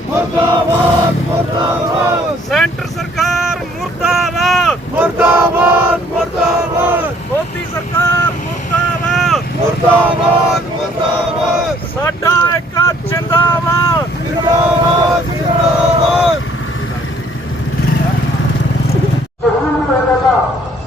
ਮੁਰਦਾਬਾਦ ਮੁਰਦਾਬਾਦ। ਸੈਂਟਰ ਸਰਕਾਰ ਮੁਰਦਾਬਾਦ। ਮੁਰਦਾਬਾਦ ਮੁਰਦਾਬਾਦ। ਮੋਦੀ ਸਰਕਾਰ ਮੁਰਦਾਬਾਦ। ਮੁਰਦਾਬਾਦ ਮੁਰਦਾਬਾਦ। ਸਾਡਾ ਏਕਾ ਜਿੰਦਾਬਾਦ। ਜਿੰਦਾਬਾਦ ਜਿੰਦਾਬਾਦ।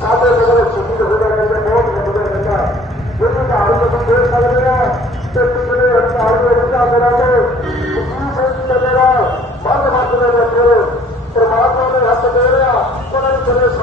ਸਾਡੇ ਜਿਹੜੇ ਛੁੱਟੀ ਹੋ ਗਏ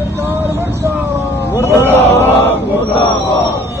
ਸਰਕਾਰ ਮਰਦਾਬਾਦ। ਮੁਰਦਾਬਾਦ ਮੁਰਦਾਬਾਦ।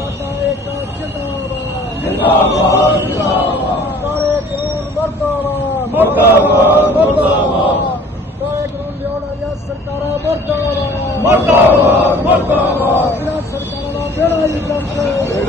ਜਿੰਦਾਬਾਦ ਜਿੰਦਾਬਾਦ ਕਾਲੇ ਕਾਨੂੰਨ ਮਰਦਾਬਾਦ। ਮੁਰਦਾਬਾਦ ਮੁਰਦਾਬਾਦ। ਕਾਲੇ ਕਾਨੂੰਨ ਲਿਆਉਣ ਵਾਲੀਆਂ ਸਰਕਾਰਾਂ ਮਰਦਾਬਾਦ। ਮੁਰਦਾਬਾਦ ਮੁਰਦਾਬਾਦ। ਇਹਨਾਂ ਸਰਕਾਰਾਂ ਦਾ ਬੇੜਾ ਹੀ ਕਰਦੇ